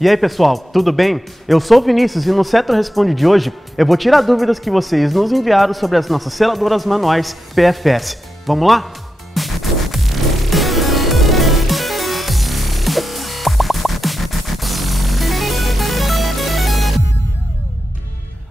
E aí pessoal, tudo bem? Eu sou o Vinícius e no Cetro Responde de hoje eu vou tirar dúvidas que vocês nos enviaram sobre as nossas seladoras manuais PFS. Vamos lá?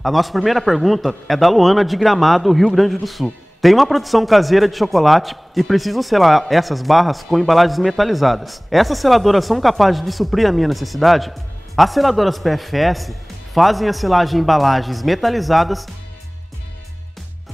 A nossa primeira pergunta é da Luana de Gramado, Rio Grande do Sul. Tem uma produção caseira de chocolate e preciso selar essas barras com embalagens metalizadas. Essas seladoras são capazes de suprir a minha necessidade? As seladoras PFS fazem a selagem em embalagens metalizadas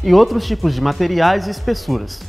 e outros tipos de materiais e espessuras.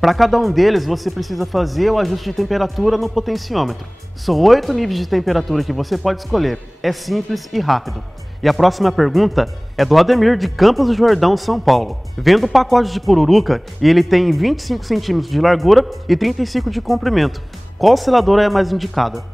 Para cada um deles, você precisa fazer o ajuste de temperatura no potenciômetro. São oito níveis de temperatura que você pode escolher. É simples e rápido. E a próxima pergunta é do Ademir de Campos do Jordão, São Paulo. Vendo o pacote de pururuca e ele tem 25 centímetros de largura e 35 de comprimento, qual seladora é mais indicada?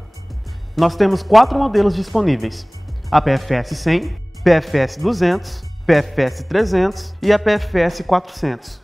Nós temos quatro modelos disponíveis: a PFS 100, PFS 200, PFS 300 e a PFS 400.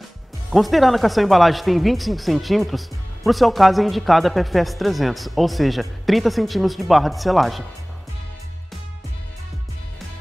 Considerando que a sua embalagem tem 25 centímetros, para o seu caso é indicada a PFS 300, ou seja, 30 centímetros de barra de selagem.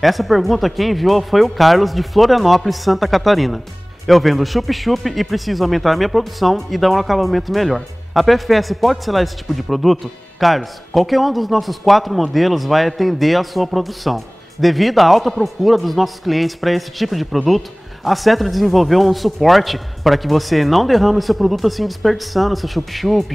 Essa pergunta quem enviou foi o Carlos de Florianópolis, Santa Catarina. Eu vendo chup-chup e preciso aumentar minha produção e dar um acabamento melhor. A PFS pode selar esse tipo de produto? Carlos, qualquer um dos nossos quatro modelos vai atender à sua produção. Devido à alta procura dos nossos clientes para esse tipo de produto, a Cetra desenvolveu um suporte para que você não derrame seu produto assim desperdiçando, seu chup-chup,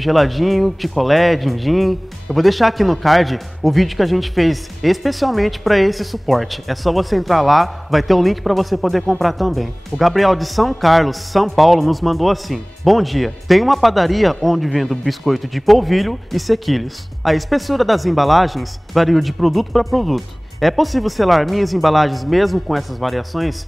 geladinho, picolé, din-din. Eu vou deixar aqui no card o vídeo que a gente fez especialmente para esse suporte. É só você entrar lá, vai ter o link para você poder comprar também. O Gabriel de São Carlos, São Paulo, nos mandou assim: Bom dia, tem uma padaria onde vendo biscoito de polvilho e sequilhos. A espessura das embalagens varia de produto para produto. É possível selar minhas embalagens mesmo com essas variações?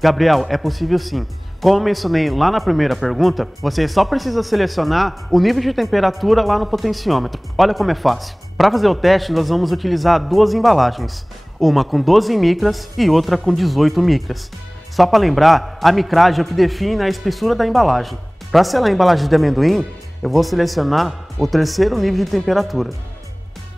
Gabriel, é possível sim. Como mencionei lá na primeira pergunta, você só precisa selecionar o nível de temperatura lá no potenciômetro. Olha como é fácil. Para fazer o teste, nós vamos utilizar duas embalagens, uma com 12 micras e outra com 18 micras. Só para lembrar, a micragem é o que define a espessura da embalagem. Para selar a embalagem de amendoim, eu vou selecionar o terceiro nível de temperatura.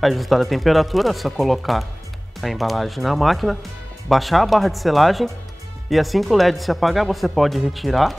Ajustar a temperatura, é só colocar a embalagem na máquina, baixar a barra de selagem e assim que o LED se apagar, você pode retirar,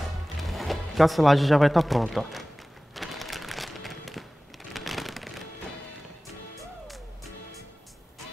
que a selagem já vai estar tá pronta.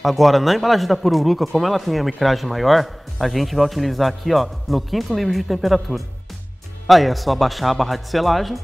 Agora, na embalagem da pururuca, como ela tem a micragem maior, a gente vai utilizar aqui ó, no quinto nível de temperatura. Aí é só baixar a barra de selagem,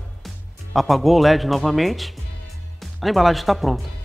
apagou o LED novamente, a embalagem está pronta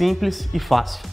simples e fácil.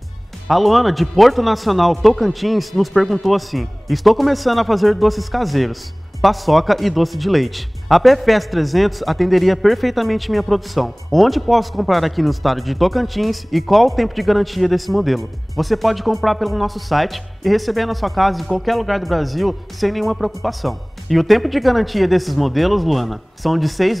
A Luana, de Porto Nacional Tocantins, nos perguntou assim: Estou começando a fazer doces caseiros, paçoca e doce de leite. A PFS 300 atenderia perfeitamente minha produção. Onde posso comprar aqui no estado de Tocantins e qual o tempo de garantia desse modelo? Você pode comprar pelo nosso site e receber na sua casa em qualquer lugar do Brasil sem nenhuma preocupação. E o tempo de garantia desses modelos, Luana, são de seis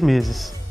meses.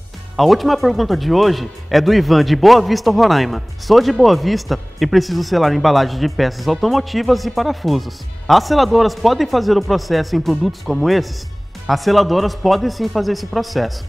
A última pergunta de hoje é do Ivan de Boa Vista, Roraima. Sou de Boa Vista e preciso selar embalagem de peças automotivas e parafusos. As seladoras podem fazer o processo em produtos como esses? As seladoras podem sim fazer esse processo.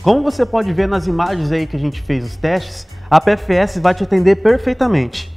Como você pode ver nas imagens aí que a gente fez os testes, a PFS vai te atender perfeitamente.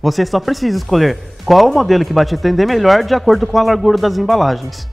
Você só precisa escolher qual o modelo que vai te atender melhor de acordo com a largura das embalagens.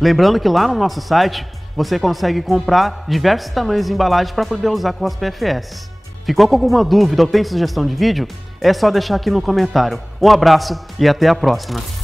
Lembrando que lá no nosso site você consegue comprar diversos tamanhos de embalagem para poder usar com as PFS. Ficou com alguma dúvida ou tem sugestão de vídeo? É só deixar aqui no comentário. Um abraço e até a próxima!